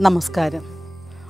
നമസ്കാരം.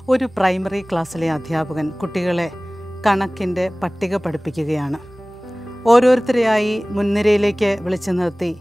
ഒരു പ്രൈമറി ക്ലാസ്സിലെ അധ്യാപകൻ കുട്ടികളെ കണക്കിന്റെ പട്ടിക പഠിപ്പിക്കുകയാണ്. ഓരോരുത്തരെയായി മുൻനിരയിലേക്ക് വിളിച്ചു നിർത്തി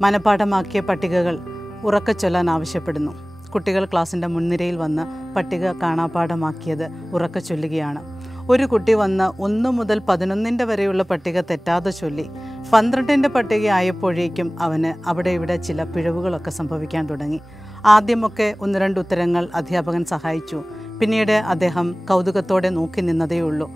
മനപാഠമാക്കിയ പട്ടികകൾ ഉറക്കെ ചൊല്ലാൻ ആവശ്യപ്പെടുന്നു. കുട്ടികൾ ക്ലാസ്സിന്റെ മുൻനിരയിൽ വന്ന് പട്ടിക കാണാപാഠമാക്കിയത് ഉറക്കെ ചൊല്ലുകയാണ്. ഒരു കുട്ടി വന്ന് ഒന്ന് മുതൽ പതിനൊന്നിന്റെ വരെയുള്ള പട്ടിക തെറ്റാതെ ചൊല്ലി പന്ത്രണ്ടിന്റെ പട്ടിക ആയപ്പോഴേക്കും അവന് അവിടെ ഇവിടെ ചില പിഴവുകളൊക്കെ സംഭവിക്കാൻ തുടങ്ങി. ആദ്യമൊക്കെ ഒന്ന് രണ്ട് ഉത്തരങ്ങൾ അധ്യാപകൻ സഹായിച്ചു. പിന്നീട് അദ്ദേഹം കൗതുകത്തോടെ നോക്കി നിന്നതേയുള്ളൂ.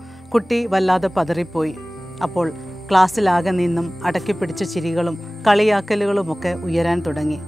കുട്ടി വല്ലാതെ പതറിപ്പോയി. അപ്പോൾ ക്ലാസ്സിലാകെ നിന്നും അടക്കിപ്പിടിച്ച ചിരികളും കളിയാക്കലുകളുമൊക്കെ ഉയരാൻ തുടങ്ങി.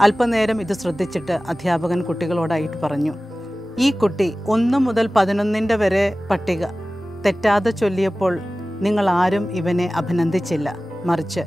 അല്പനേരം ഇത് ശ്രദ്ധിച്ചിട്ട് അധ്യാപകൻ കുട്ടികളോടായിട്ട് പറഞ്ഞു ഈ കുട്ടി ഒന്ന് മുതൽ പതിനൊന്നിന്റെ വരെ പട്ടിക. തെറ്റാതെ ചൊല്ലിയപ്പോൾ നിങ്ങൾ ആരും ഇവനെ അഭിനന്ദിച്ചില്ല മറിച്ച്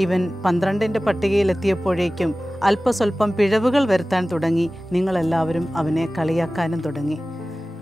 ഇവൻ പന്ത്രണ്ടിന്റെ പട്ടികയിലെത്തിയപ്പോഴേക്കും അല്പസ്വല്പം പിഴവുകൾ വരുത്താൻ തുടങ്ങി. നിങ്ങളെല്ലാവരും അവനെ കളിയാക്കാനും തുടങ്ങി.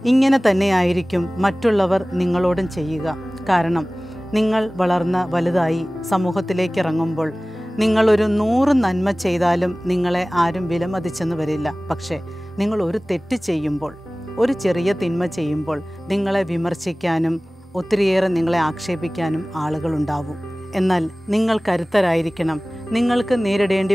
ഇങ്ങനെ തന്നെയായിരിക്കും മറ്റുള്ളവർ നിങ്ങളോടും ചെയ്യുക. കാരണം നിങ്ങൾ വളർന്ന് വലുതായി സമൂഹത്തിലേക്ക് ഇറങ്ങുമ്പോൾ നിങ്ങളൊരു നൂറ് നന്മ ചെയ്താലും നിങ്ങളെ ആരും വിലമതിച്ചെന്ന് വരില്ല. പക്ഷേ നിങ്ങൾ ഒരു തെറ്റ് ചെയ്യുമ്പോൾ ഒരു ചെറിയ തിന്മ ചെയ്യുമ്പോൾ നിങ്ങളെ വിമർശിക്കാനും ഒത്തിരിയേറെ നിങ്ങളെ ആക്ഷേപിക്കാനും ആളുകളുണ്ടാവും. എന്നാൽ നിങ്ങൾ കരുത്തരായിരിക്കണം. നിങ്ങൾക്ക് നേരിടേണ്ടി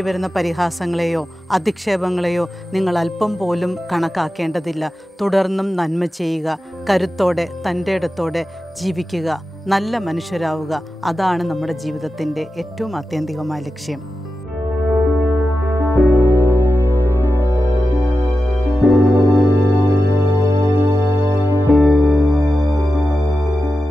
വരുന്ന പരിഹാസങ്ങളെയോ അധിക്ഷേപങ്ങളെയോ നിങ്ങൾ അല്പം പോലും കണക്കാക്കേണ്ടതില്ല. തുടർന്നും നന്മ ചെയ്യുക കരുത്തോടെ തന്റെ ഇടത്തോടെ ജീവിക്കുക നല്ല മനുഷ്യരാവുക. അതാണ് നമ്മുടെ ജീവിതത്തിന്റെ ഏറ്റവും ആത്യന്തികമായ ലക്ഷ്യം.